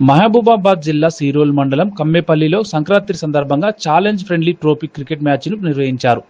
మహబూబాబాద్ జిల్లా సీరోల్ మండలం కమ్మేపల్లిలో సంక్రాంతి సందర్భంగా ఛాలెంజ్ ఫ్రెండ్లీ ట్రోఫీ క్రికెట్ మ్యాచ్ను నిర్వహించారు.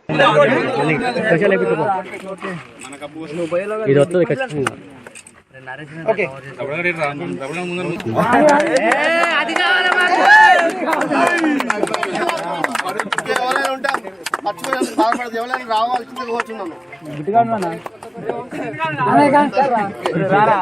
ఇది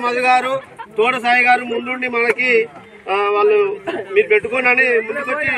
మధు గారు తోట సాయి గారు ముందుండి మనకి వాళ్ళు మీరు పెట్టుకోండి అని ముందుకొచ్చి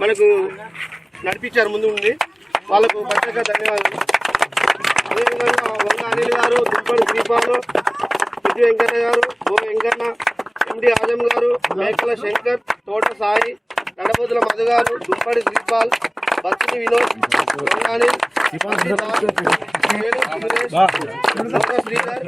మనకు నడిపించారు ముందు ఉండి వాళ్ళకు ప్రత్యేక ధన్యవాదాలు. అదేవిధంగా వంగ అనిల్ గారు దుంపడి శ్రీపాలు విజయ వెంకన్న గారు ఓ వెంకన్న ఎండి ఆజం గారు మేకల శంకర్ తోట సాయి నడబోతుల మధు గారు దుంపడి శ్రీపాల్ బత్తిని వినోద్ వంగ శ్రీధర్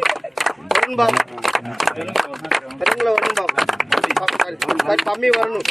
వరుణ్ బాబు తెలంగాణ వరుణ్ బాబు తమ్మి వరుణ్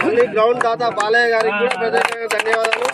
మళ్ళీ గ్రౌండ్ దాత బాలయ్య గారికి కూడా ప్రత్యేకంగా ధన్యవాదాలు.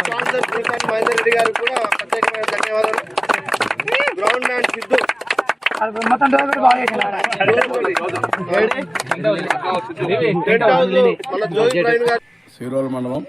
స్పాన్సర్ శ్రీకాంత్ మహేందర్ రెడ్డి గారికి కూడా ప్రత్యేకమైన ధన్యవాదాలు గ్రౌండ్ మ్యాన్ సిద్ధు గారు మండలం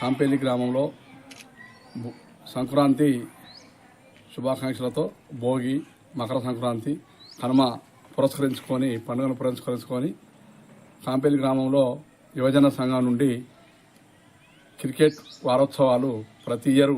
కాంపేలి గ్రామంలో సంక్రాంతి శుభాకాంక్షలతో భోగి మకర సంక్రాంతి కనుమ పురస్కరించుకొని పండుగను పురస్కరించుకొని కాంపేలి గ్రామంలో యువజన సంఘం నుండి క్రికెట్ వారోత్సవాలు ప్రతి ఇయరు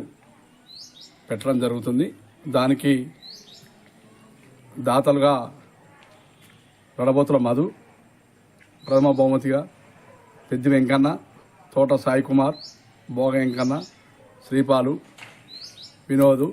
పెట్టడం జరుగుతుంది. దానికి దాతలుగా రడబోతుల మధు ప్రథమ బహుమతిగా పెద్ది వెంకన్న తోట సాయి కుమార్ భోగంకన్న శ్రీపాలు వినోదు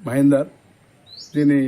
మహేందర్ దీని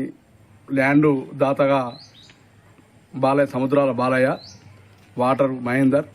ల్యాండు దాతగా బాలయ్య సముద్రాల బాలయ్య వాటర్ మహేందర్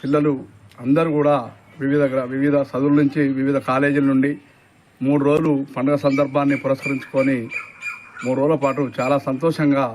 పిల్లలు అందరూ కూడా వివిధ వివిధ చదువుల నుంచి వివిధ కాలేజీల నుండి మూడు రోజులు పండుగ సందర్భాన్ని పురస్కరించుకొని మూడు రోజుల పాటు చాలా సంతోషంగా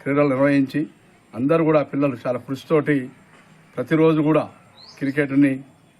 క్రీడలు నిర్వహించి అందరూ కూడా పిల్లలు చాలా కృషితోటి ప్రతిరోజు కూడా క్రికెట్ని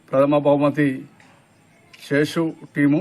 ప్రథమ బహుమతి శేషు టీము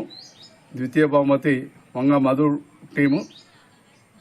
ద్వితీయ బహుమతి వంగ మధు టీము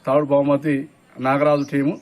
థర్డ్ బహుమతి నాగరాజు టీము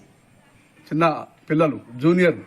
చిన్న పిల్లలు జూనియర్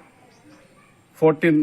ఫోర్టీన్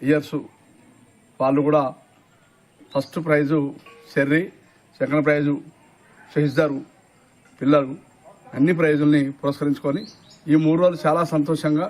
ఇయర్స్ వాళ్ళు కూడా first prize Sherry second prize షహిజారు పిల్లలు. అన్ని ప్రైజుల్ని పురస్కరించుకొని ఈ మూడు రోజులు చాలా సంతోషంగా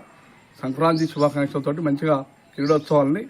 సంక్రాంతి శుభాకాంక్షలతోటి మంచిగా క్రీడోత్సవాల్ని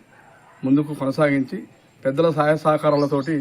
ముందుకు కొనసాగించి పెద్దల సహాయ సహకారాలతోటి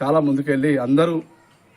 చాలా ముందుకెళ్ళి అందరూ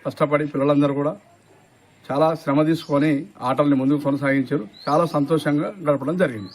కష్టపడి పిల్లలందరూ కూడా చాలా శ్రమ తీసుకొని ఆటల్ని ముందుకు కొనసాగించారు. చాలా సంతోషంగా గడపడం జరిగింది.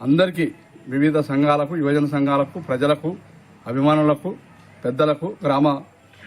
అందరికీ వివిధ సంఘాలకు యువజన సంఘాలకు ప్రజలకు అభిమానులకు పెద్దలకు గ్రామ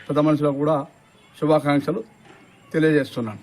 పెద్ద మనుషులకు కూడా శుభాకాంక్షలు తెలియజేస్తున్నాను.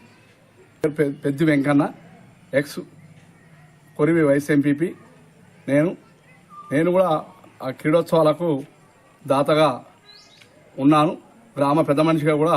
Peddi Venkanna ex Korivi vice MPP నేను నేను కూడా ఆ క్రీడోత్సవాలకు దాతగా ఉన్నాను. గ్రామ పెద్ద మనిషిగా కూడా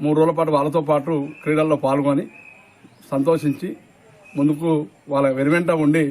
మూడు రోజుల పాటు వాళ్ళతో పాటు క్రీడల్లో పాల్గొని సంతోషించి ముందుకు వాళ్ళ వెనువెంట ఉండి